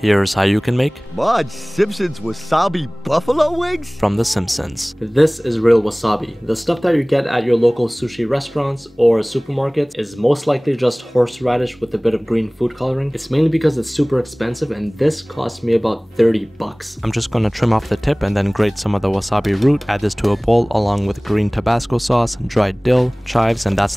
Here's how you can make Marge Simpson's wasabi buffalo wings? from The Simpsons. This is real wasabi. The stuff that you get at your local sushi restaurants or supermarkets is most likely just horseradish with a bit of green food coloring. It's mainly because it's super expensive and this cost me about 30 bucks. I'm just gonna trim off the tip and then grate some of the wasabi root, add this to a bowl along with green Tabasco sauce, dried dill, chives, and that's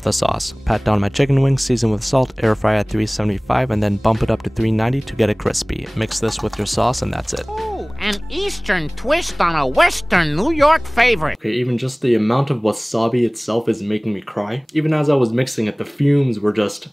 the sauce. Pat down my chicken wings, season with salt, air fry at 375, and then bump it up to 390 to get it crispy. Mix this with your sauce and that's it. Ooh, an Eastern twist on a Western New York favorite. Okay, even just the amount of wasabi itself is making me cry. Even as I was mixing it, the fumes were just...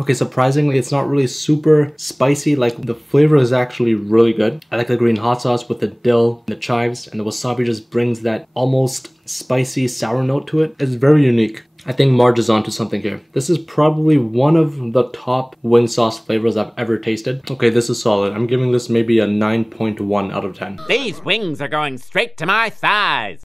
Okay, surprisingly, it's not really super spicy. Like, the flavor is actually really good. I like the green hot sauce with the dill, and the chives, and the wasabi just brings that almost spicy sour note to it. It's very unique. I think Marge is onto something here. This is probably one of the top wing sauce flavors I've ever tasted. Okay, this is solid. I'm giving this maybe a 9.1 out of 10. These wings are going straight to my thighs.